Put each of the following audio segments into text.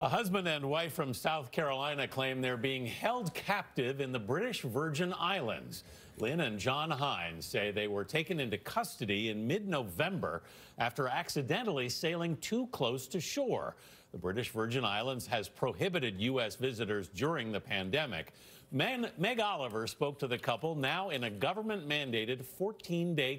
A husband and wife from South Carolina claim they're being held captive in the British Virgin Islands. Lynn and John Hines say they were taken into custody in mid November after accidentally sailing too close to shore. The British Virgin Islands has prohibited U.S. visitors during the pandemic. Meg Oliver spoke to the couple now in a government mandated 14 day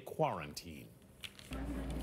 quarantine.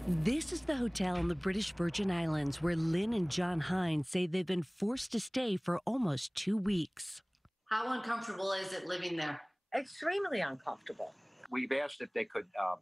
This is the hotel in the British Virgin Islands where Lynn and John Hines say they've been forced to stay for almost two weeks. How uncomfortable is it living there? Extremely uncomfortable. We've asked if they could uh,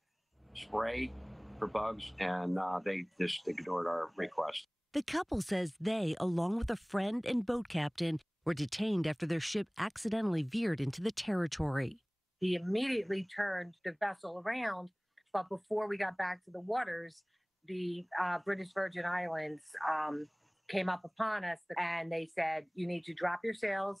spray for bugs, and uh, they just ignored our request. The couple says they, along with a friend and boat captain, were detained after their ship accidentally veered into the territory. He immediately turned the vessel around but before we got back to the waters, the uh, British Virgin Islands um, came up upon us and they said, you need to drop your sails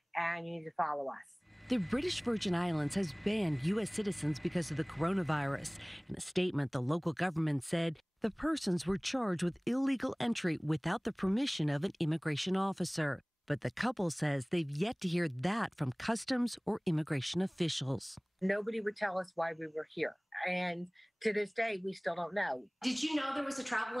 and you need to follow us. The British Virgin Islands has banned U.S. citizens because of the coronavirus. In a statement, the local government said the persons were charged with illegal entry without the permission of an immigration officer. But the couple says they've yet to hear that from customs or immigration officials. Nobody would tell us why we were here. And to this day, we still don't know. Did you know there was a travel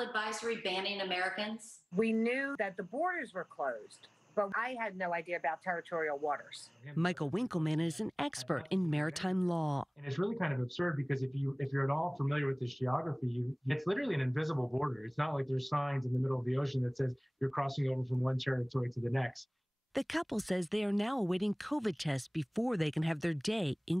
advisory banning Americans? We knew that the borders were closed, but I had no idea about territorial waters. Michael Winkleman is an expert in maritime law. And it's really kind of absurd because if you if you're at all familiar with this geography, you it's literally an invisible border. It's not like there's signs in the middle of the ocean that says you're crossing over from one territory to the next. The couple says they are now awaiting COVID tests before they can have their day in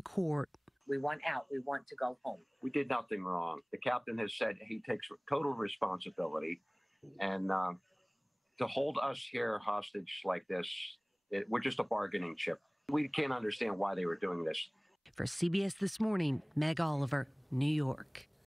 court. We want out. We want to go home. We did nothing wrong. The captain has said he takes total responsibility. And uh, to hold us here hostage like this, it, we're just a bargaining chip. We can't understand why they were doing this. For CBS This Morning, Meg Oliver, New York.